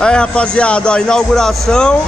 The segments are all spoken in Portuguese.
Aí, rapaziada, ó, inauguração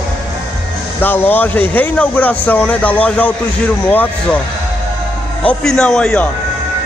da loja e reinauguração, né? Da loja Alto Giro Motos, ó. Ó o Pinão aí, ó.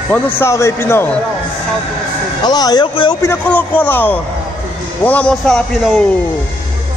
Manda um salve aí, Pinão. Olha lá, eu, eu o Pinão colocou lá, ó. Vamos lá mostrar lá, Pinão, o,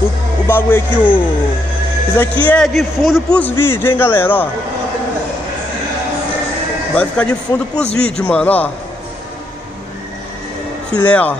o, o bagulho aqui, o... Isso aqui é de fundo pros vídeos, hein, galera, ó. Vai ficar de fundo pros vídeos, mano, ó. Filé, ó.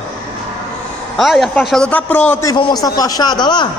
Ah, e a fachada tá pronta, hein? Vamos mostrar a fachada lá?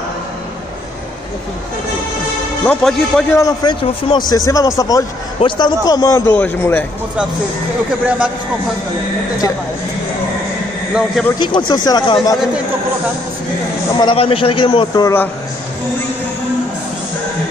Não, pode ir, pode ir lá na frente, eu vou filmar você. Você vai mostrar pra hoje? Hoje tá no comando hoje, moleque. Vou mostrar pra vocês. Eu quebrei a máquina de comando, galera. Mais. Não, quebrou. O que aconteceu será com a máquina? tentou colocar, não conseguiu. Não, mas ela vai mexendo naquele motor lá.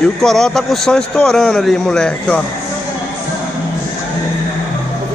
E o Corolla tá com o som estourando ali, moleque, ó.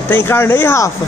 Tem carne aí, Rafa?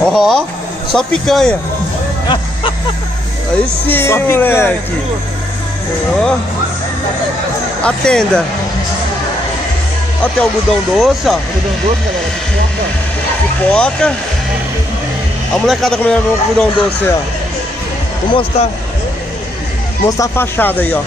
Ó, só picanha. Aí sim, Só picanha, moleque. Ó. A tenda. Ó, tem algodão doce, ó. Algodão doce, galera. Pipoca. Pipoca. A molecada comendo algodão doce ó. Vou mostrar. Vou mostrar a fachada aí, ó.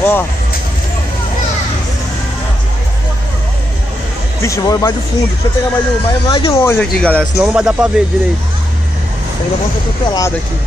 Ó. Vixe, vou mais do fundo. Deixa eu pegar mais, mais, mais de longe aqui, galera. Senão não vai dar pra ver direito. Ainda vou ser atropelado aqui.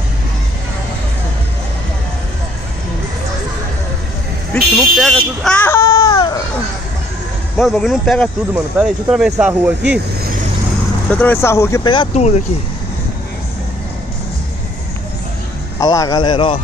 Bicho, não pega tudo. Ah! Mano, o bagulho não pega tudo, mano. Pera aí, deixa eu atravessar a rua aqui. Deixa eu atravessar a rua aqui e pegar tudo aqui. Olha lá, galera, ó.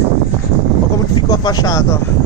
Olha como que ficou a fachada, ó.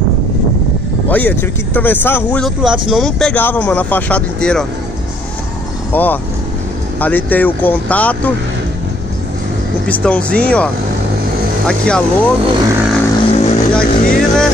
Olha, eu tive que atravessar a rua do outro lado, senão não pegava, mano, a fachada inteira, ó. Ó, ali tem o contato, o pistãozinho, ó. Aqui a logo. E aqui, né?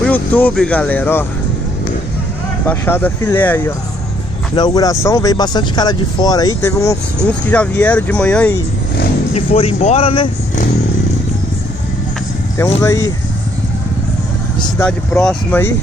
O YouTube, galera, ó. Fachada filé aí, ó. Inauguração, veio bastante cara de fora aí. Teve uns, uns que já vieram de manhã e, e foram embora, né? Tem uns aí cidade próxima aí.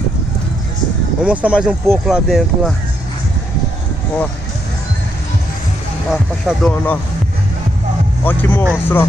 Vou mostrar mais um pouco lá dentro lá. Ó. Ó, fachadona, ó. Ó que monstro, ó.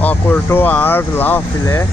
Ó, cortou a árvore lá, ó, filé.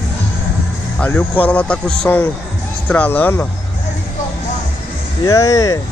Ali o Corolla tá com o som estralando, ó. E aí?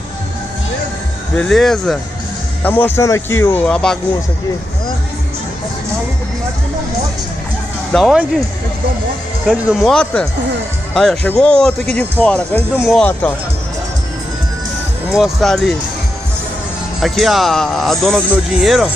Beleza? Tá mostrando aqui o, a bagunça aqui. Da onde? Cândido Mota? Aí, ó, chegou outro aqui de fora, Cândido Mota, ó. Vou mostrar ali. Aqui a, a dona do meu dinheiro, ó.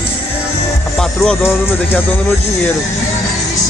A patroa, a dona do meu, daqui é a dona do meu dinheiro.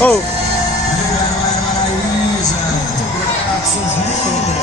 Oh.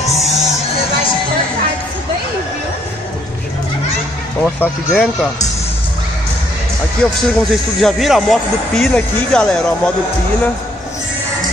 Você vai cortar isso daí, viu? Vou mostrar aqui dentro, ó. Aqui a oficina, como vocês tudo já viram, a moto do Pina aqui, galera, ó, a moto do Pina.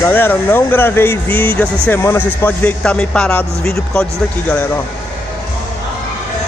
Galera, não gravei vídeo essa semana, vocês podem ver que tá meio parado os vídeos por causa disso daqui, galera, ó.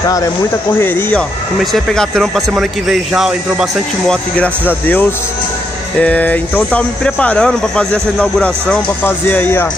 Cara, é muita correria, ó. Comecei a pegar trampo pra semana que vem já, ó. entrou bastante moto, graças a Deus. É, então eu tava me preparando pra fazer essa inauguração, pra fazer aí a...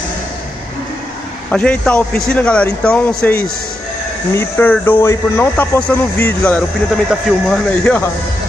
Ajeitar a oficina, galera, então vocês me perdoem por não estar tá postando vídeo, galera. O Pina também tá filmando aí, ó.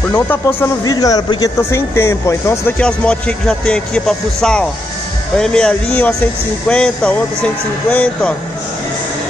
Por não tá postando vídeo, galera, porque tô sem tempo, ó. Então essa daqui é as motinhas que já tem aqui pra fuçar, ó. Uma ML, uma 150, outra 150, ó.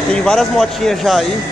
Tem várias motinhas já aí.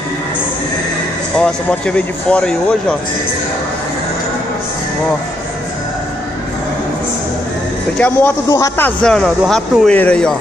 Ó, essa motinha veio de fora aí hoje, ó. Ó. Essa aqui é a moto do Ratazana, do Ratoeira aí, ó.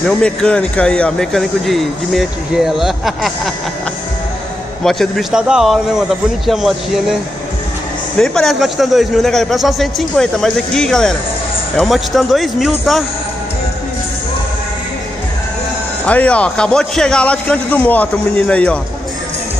Meu mecânico aí, ó. Mecânico de, de meia tigela. motinha do bicho tá da hora, né, mano? Tá bonitinha a motinha, né? Nem parece uma Titan 2000, né, galera? Parece uma 150, mas aqui, galera, é uma Titan 2000, tá? Aí, ó, acabou de chegar lá de Cândido Moto, o menino aí, ó.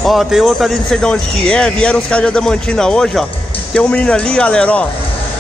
Ó, tem outro ali, não sei de onde que é. Vieram os caras de Adamantina hoje, ó. Tem um menino ali, galera, ó.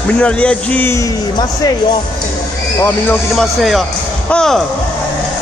O menino ali é de Maceió. Ó, menino aqui de Maceió. Ó,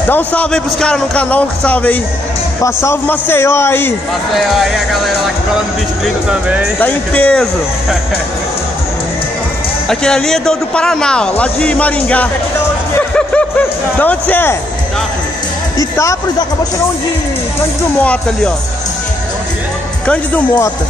dá um salve aí pros caras no canal, um salve aí. Pra salve Maceió aí. Maceió aí, a galera lá que cola no distrito também. Tá em peso. Aquele ali é do, do Paraná, ó, lá de Maringá. De onde você é? Itápolis, acabou de chegar um de Cândido Mota ali, ó. Cândido Mota.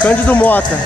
Cândido Mota.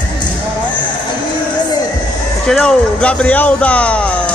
Aquele é o Gabriel da.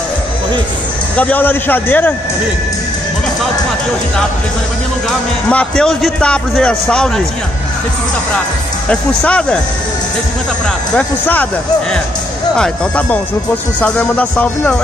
Gabriel da lixadeira. Rick, manda um salve pro Matheus de ele vai me alugar mesmo. Matheus de Tapros aí, ó, salve. Pratinha, 150 prata. É fuçada? 150 prata. Não é fuçada? É. Ah, então tá bom. Se não fosse fuçada, não ia mandar salve, não.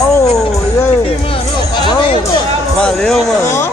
Oh, e aí? Bom? Valeu, mano.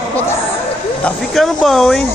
Tá ficando bom, hein?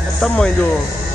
Olha o tamanho do.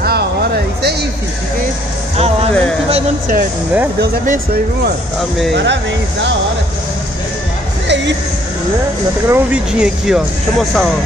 Da hora, isso aí, filho. Fica Ô, hora, que vai dando certo. Né? Que Deus abençoe, viu, mano? Amém. Parabéns, da hora. Isso aí. Né? Já tá gravando um vidinho aqui, ó. Deixa eu mostrar, ó.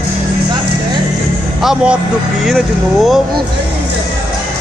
Tá certo. A moto do Pina de novo.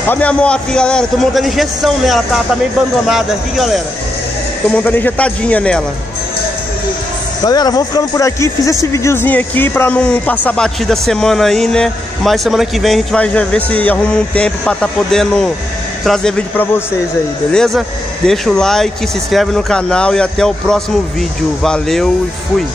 Ó a minha moto aqui, galera. Tô montando injeção nela, tá, tá meio abandonada aqui, galera. Tô montando injetadinha nela. Galera, vamos ficando por aqui. Fiz esse videozinho aqui pra não passar batida semana aí, né? Mas semana que vem a gente vai ver se arruma um tempo pra tá podendo trazer vídeo pra vocês aí, beleza? Deixa o like, se inscreve no canal e até o próximo vídeo. Valeu e fui!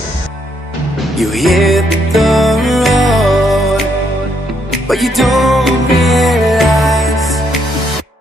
You hit the road, but you don't realize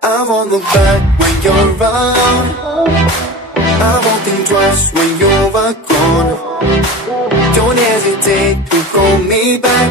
I won't look back when you're. I won't think twice when you're to call me back,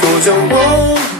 cause I won't